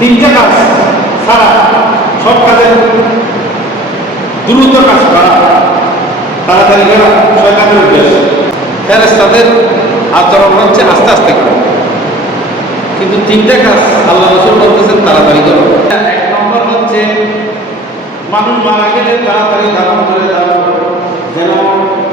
তিনটা কাজ ছাড়া সব কাজের দ্রুত কাজ করা, তাড়াতাড়ি করা শয়তানের অভ্যাস ফেরেস্তাদের আচরণ হচ্ছে আস্তে আস্তে করা। কিন্তু তিনটা কাজ আল্লাহ রসুল বলতেছেন, তাড়াতাড়ি করো। এক নম্বর হচ্ছে, মানুষ মারা গেলে তাড়াতাড়ি দাফন করে দাও, যেন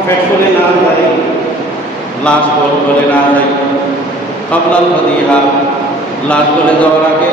পেট্রোলে না যায়, লাশ বল করে না যায়। কবলাল ফদিহা লাশ বলে যাওয়ার আগে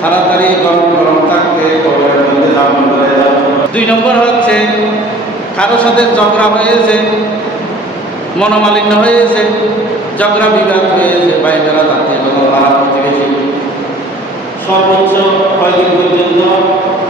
তাড়াতাড়ি গরম গরম থাকতে কবরের মধ্যে দাফন করে। দাও দুই নম্বর হচ্ছে, কারও সাথে ঝগড়া হয়েছে, মনোমালিন্য হয়েছে, ঝগড়া বিবাদ হয়েছে বাইরেরা জাতীয় পাড়া প্রতিবেশী সর্বোচ্চ কয়দিন পর্যন্ত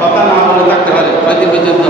কথা না বলে থাকতে পারে? কয়দিন পর্যন্ত?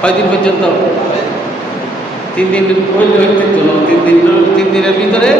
কয়দিন পর্যন্ত? তিন দিন তিন দিন তিন দিনের ভিতরে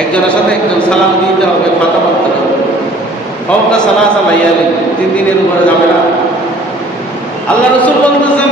একজনের সাথে একজন সালাম দিতে হবে কথা বলতে হবে হকটা সালা সালাইয়া তিন দিনের উপরে যাবে না আল্লাহ রসুল বলতেছেন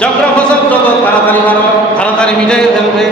ঝগড়া ফসল যত তাড়াতাড়ি মারো তাড়াতাড়ি মিটাই ফেলবে।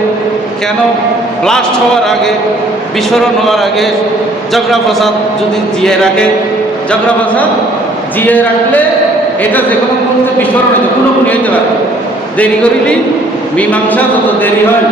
কেন? ব্লাস্ট হওয়ার আগে, বিস্ফোরণ হওয়ার আগে ঝগড়া ফসাদ যদি জিয়ে রাখে ঝগড়া ফসাদ জিয়ে রাখলে এটা যে কোনো মুহূর্তে বিস্ফোরণ কোনো কোনো হইতে পারে। দেরি করিলি, মীমাংসা যত দেরি হয়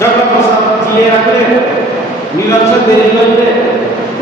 ফসাদ জিয়ে রাখলে মীমাংসা দেরি করলে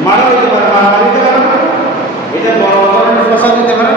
মারা হইতে পারে মারা দিতে পারে দিতে পারে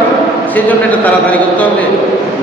সেই জন্য এটা তাড়াতাড়ি করতে হবে।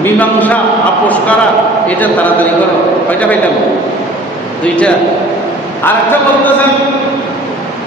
মীমাংসা আপোষ করা এটা তাড়াতাড়ি করো কয়টা পাইতাম দুইটা আর একটা বলতেছেন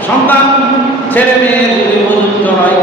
সন্তান ছেলে মেয়ে যদি উপযুক্ত হয়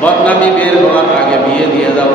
বদনামি বের হওয়ার আগে, বিয়ে দিয়ে দাও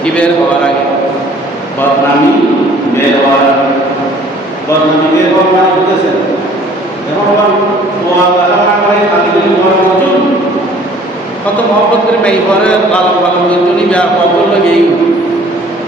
কি বের হওয়ার আগে। বদনামি বের হওয়ার না করে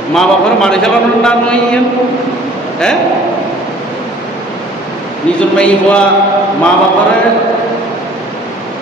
মা বাবার মারি ফেলানোর না নই হ্যাঁ? নিজের মেয়ে হওয়া মা বাবার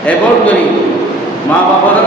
অ্যাভয়েড করি মা বাবার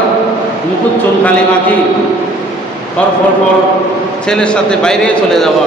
মুকুট চুল খালি মাখি ফর ফর ফর ছেলের সাথে বাইরে চলে যাওয়া।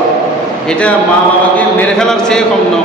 এটা মা বাবাকে মেরে ফেলার চেয়ে কম ন।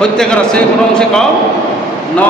হত্যা করার চেয়ে কোনো অংশে কম ন।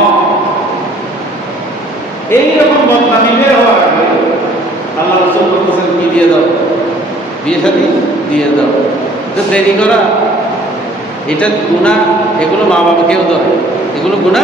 এইরকম বদনামি বের হওয়ার আগে আল্লাহ রসুল কি দিয়ে দাও? বিয়ে সাথে দিয়ে দাও। তো দেরি করা, এটা গুণা এগুলো মা বাবাকেও ধরে। এগুলো গুণা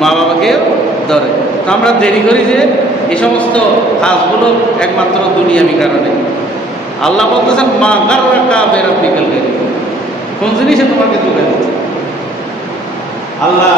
মা বাবাকেও ধরে। তো আমরা দেরি করি যে এই সমস্ত কাজগুলো একমাত্র দুনিয়াবি কারণে। আল্লাহ বলতেছেন, মা গার একটা বের বিকেল কোন জিনিসে তোমাকে তুলে দিচ্ছে? আল্লাহ,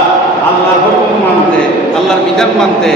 আল্লাহর হুকুম মানতে, আল্লাহর বিধান মানতে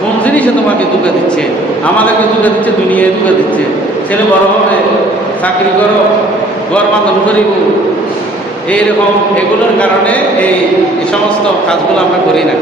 কোন জিনিসে তোমাকে দুঃখে দিচ্ছে? আমাদেরকে দুঃখে দিচ্ছে, দুনিয়ায় দুঃখে দিচ্ছে। ছেলে বড় হবে, চাকরি করো, ঘর বান্ধব করিব এইরকম এগুলোর কারণে এই এই সমস্ত কাজগুলো আমরা করি না।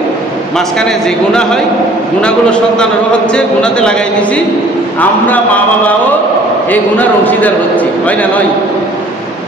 মাঝখানে যে গুণা হয় গুণাগুলো সন্তানেরও হচ্ছে গুণাতে লাগাই দিছি। আমরা মা বাবাও এই গুণার অংশীদার হচ্ছে, হয় না নয়?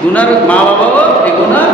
গুণার মা বাবাও এই গুণার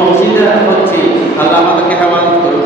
অংশীদার হচ্ছে। আল্লাহ আমাদেরকে হেফাজত করুক